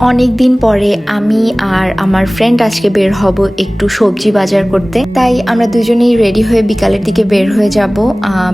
অনেক দিন পরে আমি আর আমার ফ্রেন্ড আজকে বের হব একটু সবজি বাজার করতে। তাই আমরা দুজনেই রেডি হয়ে বিকালের দিকে বের হয়ে যাব।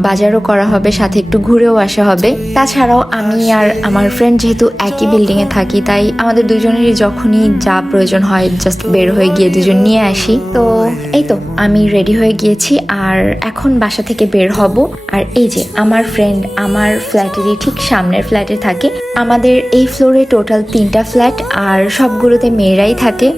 বাজারও করা হবে, সাথে একটু ঘুরেও আসা হবে। তাছাড়াও আমি আর আমার ফ্রেন্ড যেহেতু একই বিল্ডিং এ থাকি, তাই আমাদের দুজনেরই যখনই যা প্রয়োজন হয় জাস্ট বের হয়ে গিয়ে দুজন নিয়ে আসি। তো এই তো, আমি রেডি হয়ে গিয়েছি আর এখন বাসা থেকে বের হব। আর এই যে, আমার ফ্রেন্ড আমার ফ্ল্যাটেরই ঠিক সামনের ফ্ল্যাটে থাকে। আমাদের এই ফ্লোরে টোটাল তিনটা ফ্ল্যাট আর সবগুলোতে মেয়েরাই থাকে।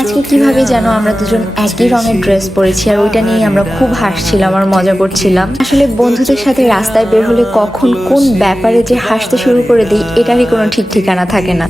আজকে কীভাবে যেন আমরা দুজন একই রঙের ড্রেস পরেছি আর ওইটা নিয়ে আমরা খুব হাসছিলাম আর মজা করছিলাম। আসলে বন্ধুদের সাথে রাস্তায় বের হলে কখন কোন ব্যাপারে যে হাসতে শুরু করে দিই, এটারই কোনো ঠিক ঠিকানা থাকে না।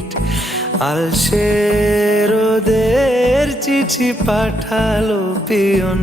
চিঠি পাঠালো পিয়ন।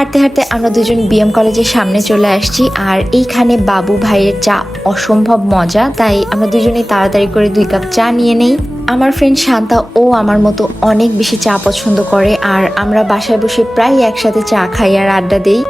হাঁটতে হাঁটতে আমরা দুজন বিএম কলেজের সামনে চলে আসছি, আর এইখানে বাবু ভাইয়ের চা অসম্ভব মজা, তাই আমরা দুজনেই তাড়াতাড়ি করে দুই কাপ চা নিয়ে নেই। আমার ফ্রেন্ড শান্তা ও আমার মতো অনেক বেশি চা পছন্দ করে, আর আমরা বাসায় বসে প্রায় একসাথে চা খাই আর আড্ডা দেই।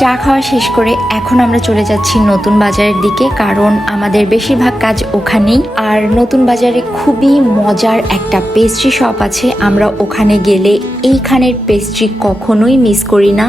চা খাওয়া শেষ করে এখন আমরা চলে যাচ্ছি নতুন বাজারের দিকে, কারণ আমাদের বেশিরভাগ কাজ ওখানেই। আর নতুন বাজারে খুবই মজার একটা পেস্ট্রি শপ আছে, আমরা ওখানে গেলে এইখানের পেস্ট্রি কখনোই মিস করি না।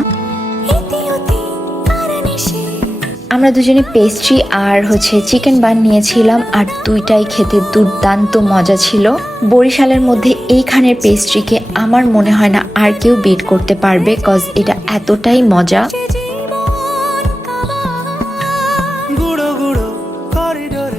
আমরা দুজনে পেস্ট্রি আর হচ্ছে চিকেন বান নিয়েছিলাম, আর দুইটাই খেতে দুর্দান্ত মজা ছিল। বরিশালের মধ্যে এইখানের পেস্ট্রিকে আমার মনে হয় না আর কেউ বিট করতে পারবে কজ এটা এতটাই মজা।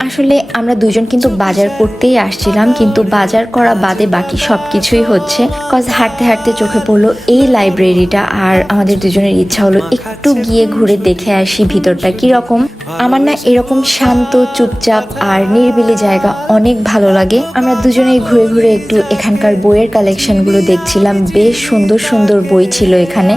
আসলে আমরা দুজন কিন্তু বাজার করতেই আসছিলাম, কিন্তু বাজার করা বাদে বাকি সব কিছুই হচ্ছে। কজ হাঁটতে হাঁটতে চোখে পড়ল এই লাইব্রেরিটা আর আমাদের দুজনের ইচ্ছা হলো একটু গিয়ে ঘুরে দেখে আসি ভিতরটা কীরকম। আমার না এরকম শান্ত, চুপচাপ আর নিরিবিলি জায়গা অনেক ভালো লাগে। আমরা দুজনেই ঘুরে ঘুরে একটু এখানকার বইয়ের কালেকশনগুলো দেখছিলাম, বেশ সুন্দর সুন্দর বই ছিল এখানে।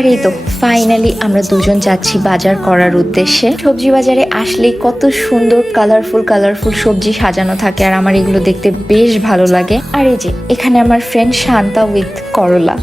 আর এই তো ফাইনালি আমরা দুজন যাচ্ছি বাজার করার উদ্দেশ্যে। সবজি বাজারে আসলেই কত সুন্দর কালারফুল কালারফুল সবজি সাজানো থাকে আর আমার এগুলো দেখতে বেশ ভালো লাগে। আর এই যে, এখানে আমার ফ্রেন্ড শান্তা উইথ করলা।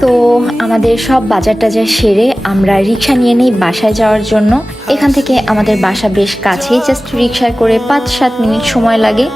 তো আমাদের সব বাজার টাজার সেরে আমরা রিক্সা নিয়ে নিই বাসায় যাওয়ার জন্য। এখান থেকে আমাদের বাসা বেশ কাছেই জাস্ট রিক্সায় করে পাঁচ সাত মিনিট সময় লাগে।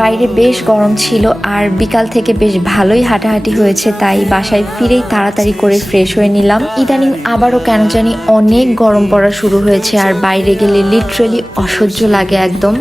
বাইরে বেশ গরম ছিল আর বিকাল থেকে বেশ ভালোই হাঁটাহাঁটি হয়েছে, তাই বাসায় ফিরেই তাড়াতাড়ি করে ফ্রেশ হয়ে নিলাম। ইদানিং আবারও কেন জানি অনেক গরম পড়া শুরু হয়েছে আর বাইরে গেলে লিটারেলি অসহ্য লাগে একদম।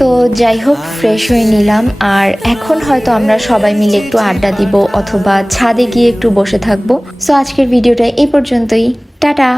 তো যাই হোক, ফ্রেশ হয়ে নিলাম আর এখন হয়তো আমরা সবাই মিলে একটু আড্ডা দিব অথবা ছাদে গিয়ে একটু বসে থাকব। সো আজকের ভিডিওটা এই পর্যন্তই। টাটা!